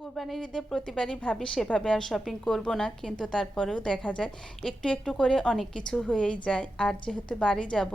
কোরবানির ঈদে প্রতিবারই ভাবি সেভাবে আর শপিং করব না, কিন্তু তারপরেও দেখা যায় একটু একটু করে অনেক কিছু হয়েই যায়। আর যেহেতু বাড়ি যাব,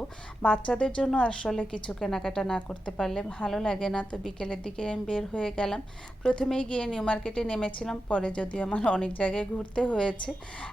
বাচ্চাদের জন্য আসলে কিছু কেনাকাটা না করতে পারলে ভালো লাগে না। তো বিকেলের দিকে আমি বের হয়ে গেলাম। প্রথমেই গিয়ে নিউ মার্কেটে নেমেছিলাম, পরে যদিও আমার অনেক জায়গায় ঘুরতে হয়েছে।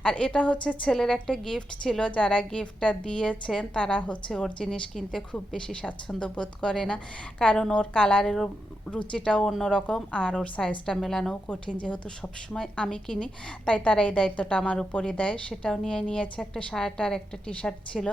আর এটা হচ্ছে ছেলের একটা গিফট ছিল, যারা গিফটটা দিয়েছেন তারা হচ্ছে ওর জিনিস কিনতে খুব বেশি স্বাচ্ছন্দ্য বোধ করে না। কারণ ওর কালারেরও রুচিটাও অন্যরকম আর ওর সাইজটা মেলানোও কঠিন যেহেতু সবসময় আমি কিনি, তাই তারা এই দায়িত্বটা আমার উপরই দেয়। সেটাও নিয়ে নিয়েছে একটা শার্ট আর একটা টি শার্ট ছিল।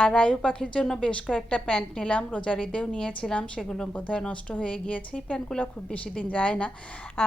আর রায়ু পাখির জন্য বেশ কয়েকটা প্যান্ট নিলাম রোজার ঈদেও নিয়েছিলাম, সেগুলো বোধহয় নষ্ট হয়ে গিয়েছে। এই প্যান্টগুলো খুব বেশি দিন যায় না।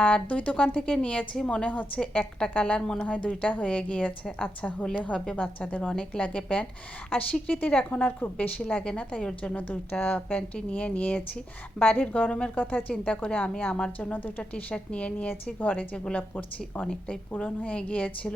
আর দুই দোকান থেকে নিয়েছি, মনে হচ্ছে একটা কালার মনে হয় দুইটা হয়ে গিয়েছে। আচ্ছা হলে হবে, বাচ্চাদের অনেক লাগে প্যান্ট। আর স্বীকৃতির এখন আর খুব বেশি লাগে না, তাই ওর জন্য দুইটা প্যান্টই নিয়ে নিয়েছি। বাড়ির গরমের কথা চিন্তা করে আমি আমার জন্য দুটো টি শার্ট নিয়ে নিয়েছি, ঘরে যেগুলো পরছি অনেকটাই পূরণ হয়ে গিয়েছিল।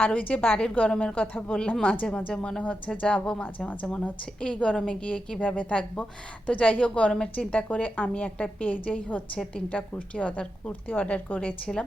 আর ওই যে বাড়ির গরমের কথা বললাম, মাঝে মাঝে মনে হচ্ছে যাব, মাঝে মাঝে মনে হচ্ছে এই গরমে গিয়ে কীভাবে থাকব। তো যাই হোক, গরমের চিন্তা করে আমি একটা পেজেই হচ্ছে তিনটা কুর্তি অর্ডার কুর্তি অর্ডার করেছিলাম।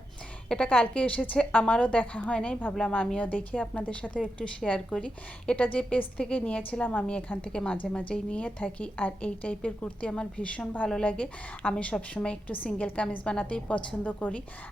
এটা কালকে এসেছে, আমারও দেখা হয় নাই, ভাবলাম আমিও দেখি, আপনাদের সাথে একটু শেয়ার করি। এটা যে পেজ থেকে নিয়েছিলাম, আমি এখান থেকে মাঝে মাঝেই নিয়ে থাকি। আর এই টাইপের কুর্তি আমার ভীষণ ভালো লাগে। আমি সবসময় একটু সিঙ্গেল কামিজ বানাতেই পছন্দ করি।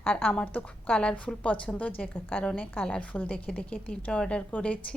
আর আমার তো খুব কালারফুল পছন্দ যে কারণে কালারফুল দেখে দেখে তিনটা অর্ডার করেছি।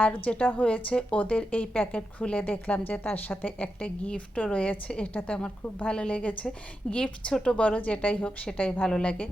আর যেটা হয়েছে, ওদের এই প্যাকেট খুলে দেখলাম যে তার সাথে একটা গিফটও রয়েছে। এটাতে আমার খুব ভালো লেগেছে। গিফট ছোট, বড় যেটাই হোক সেটাই ভালো লাগে।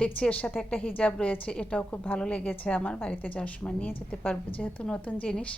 দেখছি এর সাথে একটা হিজাব রয়েছে, এটাও খুব ভালো লেগেছে। আমার বাড়িতে যাওয়ার সময় নিয়ে যেতে পারব যেহেতু নতুন জিনিস।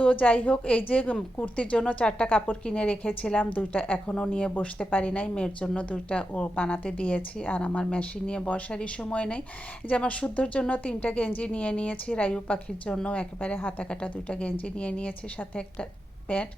তো যাই হোক, এই যে কুর্তির জন্য চারটা কাপড় কিনে রেখেছিলাম, দুইটা এখনও নিয়ে বসতে পারি নাই। মেয়ের জন্য দুইটা ও বানাতে দিয়েছি, আর আমার মেশিন নিয়ে বসারই সময় নেই। যে, আমার শুদ্ধর জন্য তিনটা গেঞ্জি নিয়ে নিয়েছি, রায়ু পাখির জন্য একেবারে হাতা কাটা দুইটা গেঞ্জি নিয়ে নিয়েছি, সাথে একটা প্যান্ট।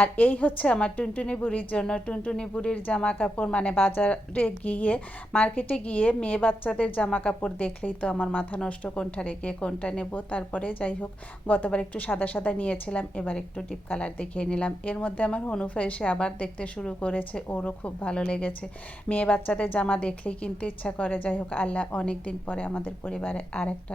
আর এই হচ্ছে আমার টুনটুনি বুড়ির জন্য। টুনটুনি বুড়ির জামা কাপড় মানে বাজারে গিয়ে, মার্কেটে গিয়ে মেয়ে বাচ্চাদের জামা কাপড় দেখলেই তো আমার মাথা নষ্ট কোনটা রেখে কোনটা নেব। তারপরে যাই হোক, গতবার একটু সাদা সাদা নিয়েছিলাম, এবার একটু ডিপ কালার দেখিয়ে নিলাম। এর মধ্যে আমার হনুফা এসে আবার দেখতে শুরু করেছে, ওরও খুব ভালো লেগেছে। মেয়ে বাচ্চাদের জামা দেখলেই কিনতে ইচ্ছা করে। যাই হোক, আল্লাহ অনেক দিন পরে আমাদের পরিবারে আরেকটা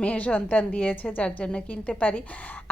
মেয়ে সন্তান দিয়েছে, যার জন্য কিনতে পারি।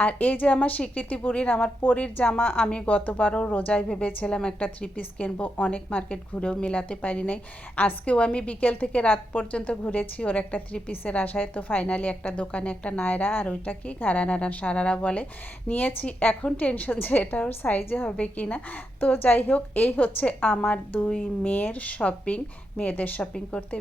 আর এই যে আমার স্বীকৃতি বুড়ির, আমার পরির জামা আমি গতবারও রোজায় ভেবেছিলাম একটা থ্রি পিস কিনবো। অনেক মার্কেট ঘুরেও মেলাতে পারি নাই। আজকেও আমি বিকেল থেকে রাত পর্যন্ত ঘুরেছি, ওর একটা থ্রি পিসের আশায়। তো ফাইনালি একটা দোকানে একটা নায়রা আর ওইটা কি ঘাড়ানাড়া সারারা বলে। নিয়েছি। এখন টেনশন যে এটা ওর সাইজে হবে কি না। তো যাই হোক, এই হচ্ছে আমার দুই মেয়ের শপিং মেয়েদের শপিং করতে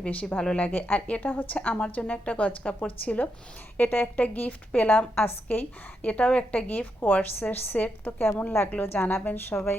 বেশি ভালো লাগে। আর এটা হচ্ছে আমার জন্য একটা গজ কাপড় ছিল। এটা একটা গিফট পেলাম আজকেই। এটাও একটা গিফট কোয়ার্সের সেট তো কেমন লাগল জানাবেন সবাই।